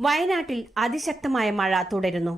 വയനാട്ടിൽ അതിശക്തമായ മഴ തുടരുന്നു.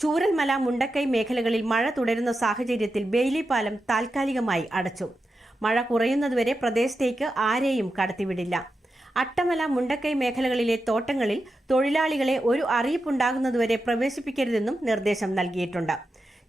ചൂരൽമല മുണ്ടക്കൈ മേഖലകളിൽ മഴ തുടരുന്ന സാഹചര്യത്തിൽ ബെയിലി പാലം താൽക്കാലികമായി അടച്ചു. മഴ കുറയുന്നതുവരെ പ്രദേശത്തേക്ക് ആരെയും കടത്തിവിടില്ല. അട്ടമല മുണ്ടക്കൈ മേഖലകളിലെ തോട്ടങ്ങളിൽ തൊഴിലാളികളെ ഒരു അറിയിപ്പുണ്ടാകുന്നതുവരെ പ്രവേശിപ്പിക്കരുതെന്നും നിർദ്ദേശം നൽകിയിട്ടുണ്ട്.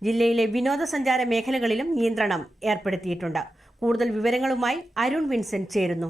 ജില്ലയിലെ വിനോദസഞ്ചാര മേഖലകളിലും നിയന്ത്രണം ഏർപ്പെടുത്തിയിട്ടുണ്ട്. കൂടുതൽ വിവരങ്ങളുമായി അരുൺ വിൻസെന്റ് ചേരുന്നു.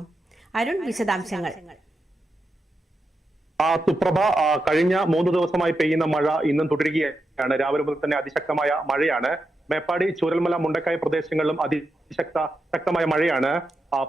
അരുൺ വിശദാംശങ്ങൾ. ആ സുപ്രഭ കഴിഞ്ഞ മൂന്ന് ദിവസമായി പെയ്യുന്ന മഴ ഇന്നും തുടരുകയാണ്. രാവിലെ മുതൽ തന്നെ അതിശക്തമായ മഴയാണ്. മേപ്പാടി ചൂരൽമല മുണ്ടക്കായ പ്രദേശങ്ങളിലും അതിശക്ത ശക്തമായ മഴയാണ്.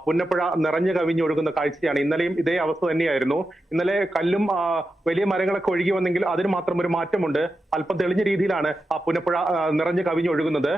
പുന്നപ്പുഴ നിറഞ്ഞു കവിഞ്ഞു ഒഴുകുന്ന കാഴ്ചയാണ്. ഇന്നലെയും ഇതേ അവസ്ഥ തന്നെയായിരുന്നു. ഇന്നലെ കല്ലും വലിയ മരങ്ങളൊക്കെ ഒഴുകി വന്നെങ്കിൽ അതിന് മാത്രം ഒരു മാറ്റമുണ്ട്. അല്പം തെളിഞ്ഞ രീതിയിലാണ് ആ പുന്നപ്പുഴ നിറഞ്ഞു കവിഞ്ഞൊഴുകുന്നത്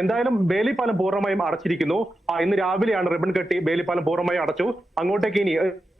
എന്തായാലും ബേലിപ്പാലം പൂർണമായും അടച്ചിരിക്കുന്നു. ഇന്ന് രാവിലെയാണ് റിബൺ കെട്ടി ബേലിപ്പാലം പൂർണമായും അടച്ചു. അങ്ങോട്ടേക്ക് ഇനി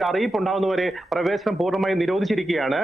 അറിയിപ്പ് ഉണ്ടാകുന്നവരെ പ്രവേശനം പൂർണമായും നിരോധിച്ചിരിക്കുകയാണ്.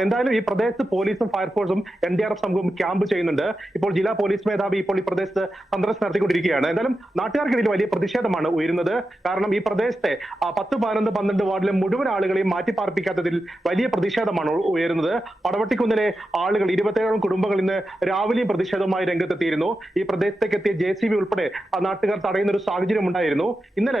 എന്തായാലും ഈ പ്രദേശത്ത് പോലീസും ഫയർഫോഴ്സും എൻ ഡി ആർ എഫ് സംഘവും ക്യാമ്പ് ചെയ്യുന്നുണ്ട്. ഇപ്പോൾ ജില്ലാ പോലീസ് മേധാവി ഇപ്പോൾ ഈ പ്രദേശത്ത് സന്ദർശനം നടത്തിക്കൊണ്ടിരിക്കുകയാണ്. എന്തായാലും നാട്ടുകാർക്കിടയിൽ വലിയ പ്രതിഷേധമാണ് ഉയരുന്നത്. കാരണം ഈ പ്രദേശത്തെ പത്ത് പതിനൊന്ന് പന്ത്രണ്ട് വാർഡിലെ മുഴുവൻ ആളുകളെയും മാറ്റി പാർപ്പിക്കാത്തതിൽ വലിയ പ്രതിഷേധമാണ് ഉയരുന്നത്. പടവട്ടിക്കുന്നിലെ ആളുകൾ ഇരുപത്തേഴോളം കുടുംബങ്ങൾ ഇന്ന് രാവിലെയും പ്രതിഷേധവുമായി രംഗത്തെത്തിയിരുന്നു. ഈ പ്രദേശത്തേക്ക് എത്തിയ ജെ സി ബി ഉൾപ്പെടെ നാട്ടുകാർ തടയുന്ന ഒരു സാഹചര്യം ഉണ്ടായിരുന്നു. ഇന്നലെ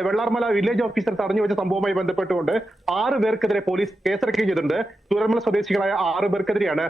വെള്ളാർമല വില്ലേജ് ഓഫീസർ തടഞ്ഞു വെച്ച സംഭവവുമായി ബന്ധപ്പെട്ടുകൊണ്ട് ആറ് പേർക്കെതിരെ പോലീസ് കേസെടുക്കുകയും ചെയ്തിട്ടുണ്ട്. തുറമല സ്വദേശികളായ ആറ് പേർക്കെതിരെയാണ്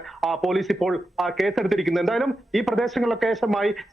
പോലീസ് ഇപ്പോൾ കേസെടുത്തിരിക്കുന്നത്. എന്തായാലും ഈ പ്രദേശങ്ങളിലൊക്കെ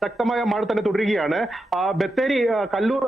ശക്തമായ മഴ തന്നെ തുടരുകയാണ്. ബത്തേരി കല്ലൂർ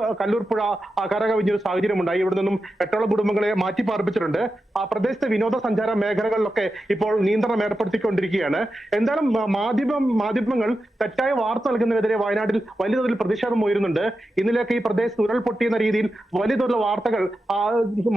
ആ, പുഴ ആ, സാഹചര്യം ഉണ്ടായി ഇവിടെ നിന്നും എട്ടോളം കുടുംബങ്ങളെ മാറ്റി പാർപ്പിച്ചിട്ടുണ്ട് ആ പ്രദേശത്തെ വിനോദസഞ്ചാര മേഖലകളിലൊക്കെ ഇപ്പോൾ നിയന്ത്രണം ഏർപ്പെടുത്തിക്കൊണ്ടിരിക്കുകയാണ്. എന്തായാലും ആ, മാധ്യമം മാധ്യമങ്ങൾ തെറ്റായ വാർത്ത നൽകുന്നതിനെതിരെ വയനാട്ടിൽ വലിയ തോതിൽ പ്രതിഷേധം ഉയരുന്നുണ്ട്. ഇന്നലെയൊക്കെ ഈ പ്രദേശത്ത് ഉരുൾ പൊട്ടിയെന്ന രീതിയിൽ വലിയ തോതിലുള്ള വാർത്തകൾ ആ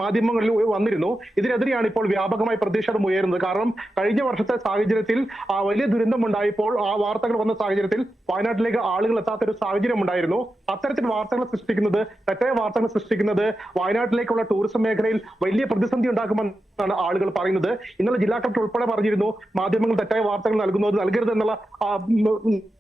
മാധ്യമങ്ങളിൽ വന്നിരുന്നു. ഇതിനെതിരെയാണ് ഇപ്പോൾ വ്യാപകമായി പ്രതിഷേധം ഉയരുന്നത്. കാരണം കഴിഞ്ഞ വർഷത്തെ സാഹചര്യത്തിൽ ആ വലിയ ദുരന്തം ഉണ്ടായപ്പോൾ ആ വാർത്തകൾ വന്ന സാഹചര്യത്തിൽ വയനാട്ടിലേക്ക് ആളുകൾ എത്താത്ത ഒരു സാഹചര്യം ഉണ്ടായിരുന്നു അത്തരത്തിൽ വാർത്തകൾ സൃഷ്ടിക്കുന്നത് തെറ്റായ വാർത്തകൾ സൃഷ്ടിക്കുന്നത് വയനാട്ടിലേക്കുള്ള ടൂറിസം മേഖലയിൽ വലിയ പ്രതിസന്ധി ഉണ്ടാക്കുമെന്നാണ് ആളുകൾ പറയുന്നത്. ഇന്നലെ ജില്ലാ കളക്ടർ ഉൾപ്പെടെ പറഞ്ഞിരുന്നു മാധ്യമങ്ങൾ തെറ്റായ വാർത്തകൾ നൽകുന്നത് നൽകരുതെന്നുള്ള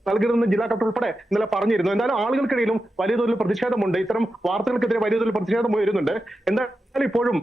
നൽകരുതെന്ന് ജില്ലാ കളക്ടർ ഉൾപ്പെടെ ഇന്നലെ പറഞ്ഞിരുന്നു. എന്തായാലും ആളുകൾക്കിടയിലും വലിയ തോതിൽ പ്രതിഷേധമുണ്ട്. ഇത്തരം വാർത്തകൾക്കെതിരെ വലിയ തോതിൽ പ്രതിഷേധം ഉയരുന്നുണ്ട്. എന്തായാലും ഇപ്പോഴും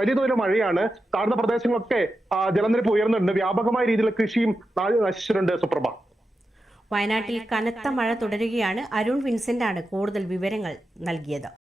വലിയ തോതിൽ മഴയാണ്. താഴ്ന്ന പ്രദേശങ്ങളൊക്കെ ജലനിരപ്പ് ഉയർന്നിട്ടുണ്ട്. വ്യാപകമായ രീതിയിൽ കൃഷിയും നശിച്ചിട്ടുണ്ട് സുപ്രഭ. വയനാട്ടിൽ കനത്ത മഴ തുടരുകയാണ്. അരുൺ വിൻസെന്റാണ് കൂടുതൽ വിവരങ്ങൾ നൽകിയത്.